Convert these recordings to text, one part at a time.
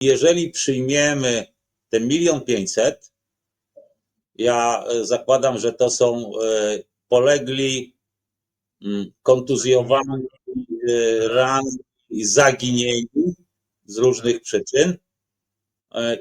jeżeli przyjmiemy te milion pięćset, ja e, zakładam, że to są e, polegli, mm, kontuzjowani, e, ranni zaginieni z różnych przyczyn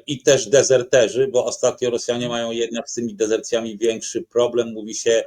i też dezerterzy, bo ostatnio Rosjanie mają jednak z tymi dezercjami większy problem. Mówi się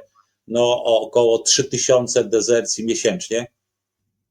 no, o około 3000 dezercji miesięcznie.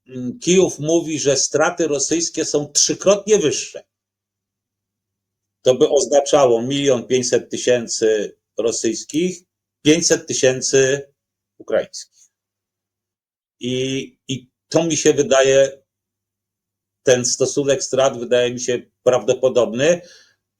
Mm, Kijów mówi, że straty rosyjskie są trzykrotnie wyższe. To by oznaczało milion pięćset tysięcy rosyjskich, 500 tysięcy ukraińskich. I, I to mi się wydaje, ten stosunek strat wydaje mi się prawdopodobny,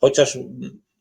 chociaż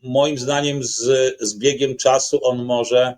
moim zdaniem z, z biegiem czasu on może,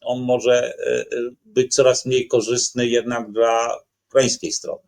on może e, być coraz mniej korzystny jednak dla ukraińskiej strony.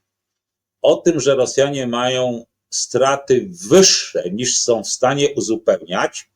O tym, że Rosjanie mają straty wyższe niż są w stanie uzupełniać,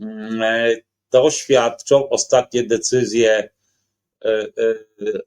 mm, e, to świadczą ostatnie decyzje e, e,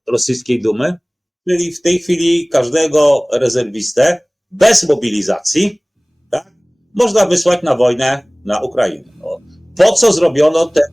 rosyjskiej Dumy, czyli w tej chwili każdego rezerwistę bez mobilizacji tak, można wysłać na wojnę na Ukrainę. No, po co zrobiono ten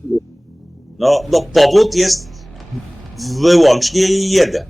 no, no powód jest wyłącznie jeden.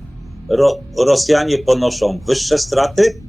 Ro, Rosjanie ponoszą wyższe straty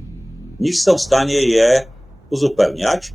niż są w stanie je uzupełniać.